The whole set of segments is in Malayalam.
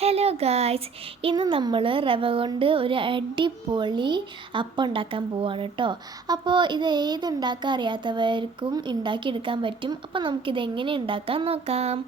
ഹലോ ഗായ്സ് ഇന്ന് നമ്മൾ റവ കൊണ്ട് ഒരു അടിപൊളി അപ്പം ഉണ്ടാക്കാൻ പോവാണ് കേട്ടോ അപ്പോൾ ഇത് ഏത് ഉണ്ടാക്കാൻ അറിയാത്തവർക്കും ഉണ്ടാക്കിയെടുക്കാൻ പറ്റും. അപ്പോൾ നമുക്കിത് എങ്ങനെ ഉണ്ടാക്കാൻ നോക്കാം.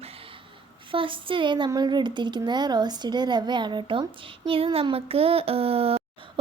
ഫസ്റ്റ് നമ്മളിവിടെ എടുത്തിരിക്കുന്നത് റോസ്റ്റഡ് റവയാണ് കേട്ടോ ഇനി ഇത് നമുക്ക്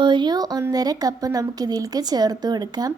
ഒരു ഒന്നര കപ്പ് നമുക്കിതിലേക്ക് ചേർത്ത് കൊടുക്കാം.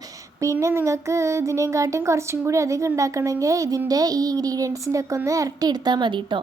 പിന്നെ നിങ്ങൾക്ക് ഇതിനെക്കാട്ടും കുറച്ചും കൂടി അധികം ഉണ്ടാക്കണമെങ്കിൽ ഇതിന്റെ ഈ ഇൻഗ്രീഡിയൻസിന്റെ ഒക്കെ ഒന്ന് ഇരട്ടി എടുത്താൽ മതി കേട്ടോ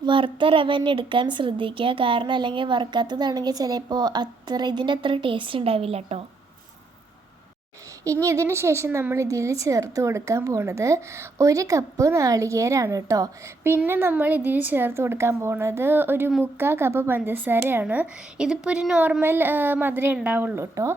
വറുത്ത റവ തന്നെ എടുക്കാൻ ശ്രദ്ധിക്കുക. കാരണം അല്ലെങ്കിൽ വറുക്കാത്തതാണെങ്കിൽ ചിലപ്പോൾ അത്ര ഇതിന്റെ അത്ര ടേസ്റ്റ് ഉണ്ടാവില്ല കേട്ടോ ഇനി ഇതിന് ശേഷം നമ്മൾ ഇതിൽ ചേർത്ത് കൊടുക്കാൻ പോണത് ഒരു കപ്പ് നാളികേരാണ് കേട്ടോ. പിന്നെ നമ്മൾ ഇതിൽ ചേർത്ത് കൊടുക്കാൻ പോണത് ഒരു മുക്കാൽ കപ്പ് പഞ്ചസാരയാണ്. ഇതിപ്പോൾ ഒരു നോർമൽ മധുരം ഉണ്ടാവുള്ളൂ കേട്ടോ.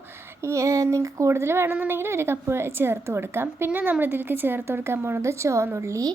നിങ്ങൾക്ക് കൂടുതൽ വേണമെന്നുണ്ടെങ്കിൽ ഒരു കപ്പ് ചേർത്ത് കൊടുക്കാം. പിന്നെ നമ്മൾ ഇതിലേക്ക് ചേർത്ത് കൊടുക്കാൻ പോണത് ചോന്നുള്ളി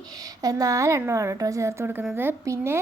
നാലെണ്ണമാണ് കേട്ടോ ചേർത്ത് കൊടുക്കുന്നത്. പിന്നെ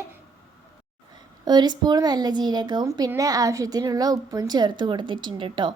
ഒരു സ്പൂൺ നല്ല ജീരകവും പിന്നെ ആവശ്യത്തിനുള്ള ഉപ്പും ചേർത്ത് കൊടുത്തിട്ടുണ്ട് കേട്ടോ.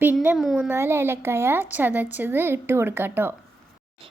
പിന്നെ മൂന്നാൽ ഏലക്കായ ചതച്ചത് ഇട്ട് കൊടുക്കാം കേട്ടോ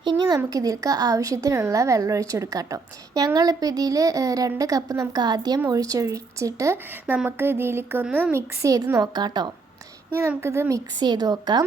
ഇനി നമുക്കിതിലേക്ക് ആവശ്യത്തിനുള്ള വെള്ളം ഒഴിച്ചു കൊടുക്കാം കേട്ടോ ഞങ്ങളിപ്പോൾ ഇതിൽ രണ്ട് കപ്പ് നമുക്ക് ആദ്യം ഒഴിച്ചൊഴിച്ചിട്ട് നമുക്ക് ഇതിലേക്കൊന്ന് മിക്സ് ചെയ്ത് നോക്കാം കേട്ടോ ഇനി നമുക്കിത് മിക്സ് ചെയ്ത് നോക്കാം.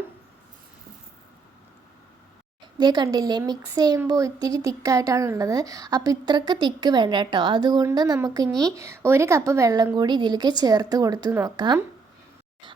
ഇതേ കണ്ടില്ലേ മിക്സ് ചെയ്യുമ്പോൾ ഇത്തിരി തിക്കായിട്ടാണ് ഉള്ളത് അപ്പോൾ ഇത്രക്ക് തിക്ക് വേണ്ട കേട്ടോ. അതുകൊണ്ട് നമുക്കിനി ഒരു കപ്പ് വെള്ളം കൂടി ഇതിലേക്ക് ചേർത്ത് കൊടുത്ത് നോക്കാം.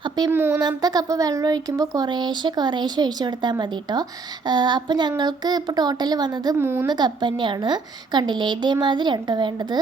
അപ്പോൾ ഈ മൂന്നാമത്തെ കപ്പ് വെള്ളം ഒഴിക്കുമ്പോൾ കുറേശ്ശെ കുറേശ്ശെ ഒഴിച്ചു കൊടുത്താൽ മതി കേട്ടോ അപ്പോൾ ഞങ്ങൾക്ക് ഇപ്പോൾ ടോട്ടൽ വന്നത് മൂന്ന് കപ്പ് തന്നെയാണ്. കണ്ടില്ലേ? ഇതേമാതിരിയാണ് കേട്ടോ വേണ്ടത്.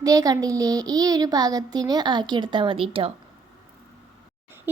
ഇതേ കണ്ടില്ലേ? ഈ ഒരു പാകത്തിന് ആക്കിയെടുത്താൽ മതി കേട്ടോ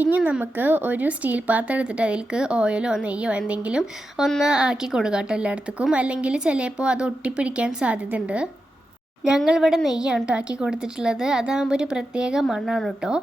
ഇനി നമുക്ക് ഒരു സ്റ്റീൽ പാത്രം എടുത്തിട്ട് അതിലേക്ക് ഓയിലോ നെയ്യോ എന്തെങ്കിലും ഒന്ന് ആക്കി കൊടുക്കുക കേട്ടോ എല്ലായിടത്തേക്കും. അല്ലെങ്കിൽ ചിലപ്പോൾ അത് ഒട്ടിപ്പിടിക്കാൻ സാധ്യതയുണ്ട്. ഞങ്ങളിവിടെ നെയ്യാണ് കേട്ടോ ആക്കി കൊടുത്തിട്ടുള്ളത്. അതാകുമ്പോൾ ഒരു പ്രത്യേക മണ്ണാണ് കേട്ടോ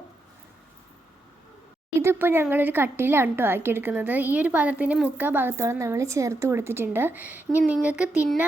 ഇതിപ്പോൾ ഞങ്ങളൊരു കട്ടിയിലാണ് കേട്ടോ ആക്കിയെടുക്കുന്നത്. ഈ ഒരു പാത്രത്തിന്റെ മുക്കാ ഭാഗത്തോളം നമ്മൾ ചേർത്ത് കൊടുത്തിട്ടുണ്ട്. ഇനി നിങ്ങൾക്ക് തിന്ന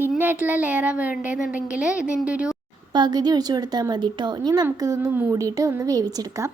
തിന്നായിട്ടുള്ള ലെയറാണ് വേണ്ടതെന്നുണ്ടെങ്കിൽ ഇതിന്റെ ഒരു പകുതി ഒഴിച്ചു കൊടുത്താൽ മതി കേട്ടോ ഇനി നമുക്കിതൊന്ന് മൂടിയിട്ട് ഒന്ന് വേവിച്ചെടുക്കാം.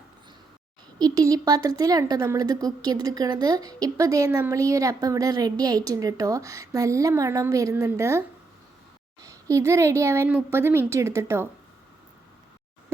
ഇഡ്ഡലി പാത്രത്തിലാണ് കേട്ടോ നമ്മളിത് കുക്ക് ചെയ്തെടുക്കുന്നത്. ഇപ്പോൾ ഇതേ നമ്മൾ ഈ ഒരു അപ്പം ഇവിടെ റെഡി ആയിട്ടുണ്ട് കേട്ടോ നല്ല മണം വരുന്നുണ്ട്. ഇത് റെഡി ആവാൻ മുപ്പത് മിനിറ്റ് എടുത്തിട്ടോ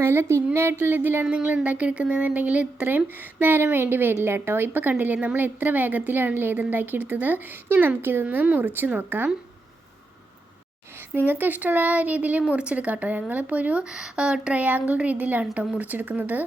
നല്ല തിന്നായിട്ടുള്ള ഇതിലാണ് നിങ്ങൾ ഉണ്ടാക്കിയെടുക്കുന്നതെന്നുണ്ടെങ്കിൽ ഇത്രയും നേരം വേണ്ടി വരില്ല കേട്ടോ. ഇപ്പോൾ കണ്ടില്ലേ നമ്മൾ എത്ര വേഗത്തിലാണല്ലേ ഇത് ഉണ്ടാക്കിയെടുത്തത്? ഇനി നമുക്കിതൊന്ന് മുറിച്ച് നോക്കാം. നിങ്ങൾക്ക് ഇഷ്ടമുള്ള രീതിയിൽ മുറിച്ചെടുക്കാം കേട്ടോ. ഞങ്ങളിപ്പോൾ ഒരു ട്രയാങ്കിൾ രീതിയിലാണ് കേട്ടോ മുറിച്ചെടുക്കുന്നത്.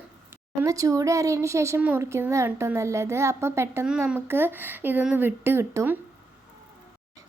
ഒന്ന് ചൂടേറിയതിന് ശേഷം മുറിക്കുന്നതാണ് കേട്ടോ നല്ലത്. അപ്പോൾ പെട്ടെന്ന് നമുക്ക് ഇതൊന്ന് വിട്ട് കിട്ടും.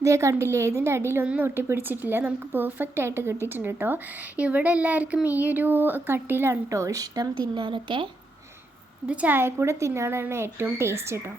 ഇതേ കണ്ടില്ലേ ഇതിന്റെ അടിയിലൊന്നും ഒട്ടിപ്പിടിച്ചിട്ടില്ല. നമുക്ക് പെർഫെക്റ്റ് ആയിട്ട് കിട്ടിയിട്ടുണ്ട് കേട്ടോ ഇവിടെ എല്ലാവർക്കും ഈ ഒരു കട്ടിയിലാണ് കേട്ടോ ഇഷ്ടം തിന്നാനൊക്കെ. ഇത് ചായ കൂടെ തിന്നാനാണ് ഏറ്റവും ടേസ്റ്റ് കേട്ടോ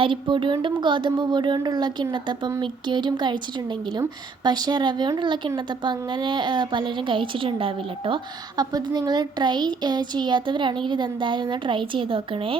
അരിപ്പൊടി കൊണ്ടും ഗോതമ്പ് പൊടി കൊണ്ടുള്ള കിണ്ണത്തപ്പം മിക്കവരും കഴിച്ചിട്ടുണ്ടെങ്കിലും പക്ഷേ റവ കൊണ്ടുള്ള കിണ്ണത്തപ്പം അങ്ങനെ പലരും കഴിച്ചിട്ടുണ്ടാവില്ല കേട്ടോ അപ്പോൾ ഇത് നിങ്ങൾ ട്രൈ ചെയ്യാത്തവരാണെങ്കിൽ ഇതെന്തായാലും ഒന്ന് ട്രൈ ചെയ്ത് നോക്കണേ.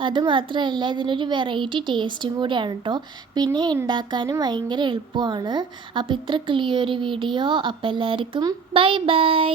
അതുമാത്രമല്ല ഇതിനൊരു വെറൈറ്റി ടേസ്റ്റും കൂടിയാണ് കേട്ടോ പിന്നെ ഉണ്ടാക്കാനും ഭയങ്കര എളുപ്പമാണ്. അപ്പോൾ ഇത്ര ക്ലിയർ വീഡിയോ അപ്പോൾ എല്ലാവർക്കും ബൈ ബൈ